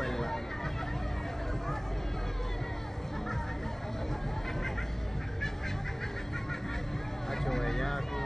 verla. Hacho bellaco,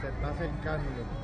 se está acercando.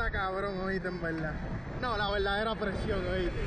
Está cabrón, oíste, en verdad. No, la verdadera presión, oíste.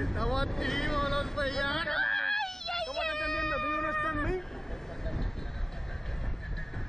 Estamos activos, los bellacos. ¿Cómo estás entendiendo? ¿Tú no estás en mí?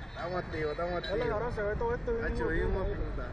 Estamos activos, estamos Hola, activos. cabrón, se ve todo esto bien, puta.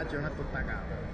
Hacho, no, esto está cabrón.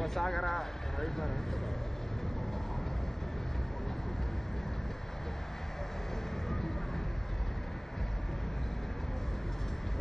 Pensaba que era, era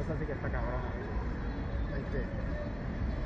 Esa sí que está cabrón. ¿El qué?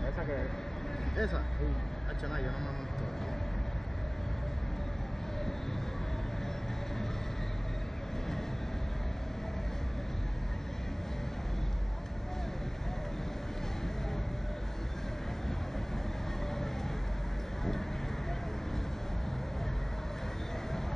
Esa que. ¿Esa? Hacho, no, yo no me monto.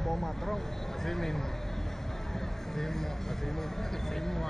Bomatrón. Así mismo. Así mismo, así mismo, así mismo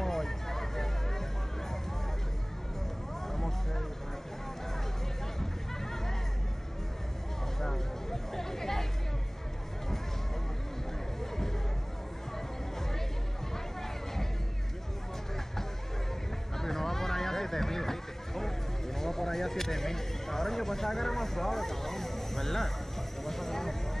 por allá a 7000, cabrón, yo pensaba que era más suave, cabrón. ¿verdad? Yo pensaba que era más suave.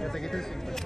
Que te quite el 5.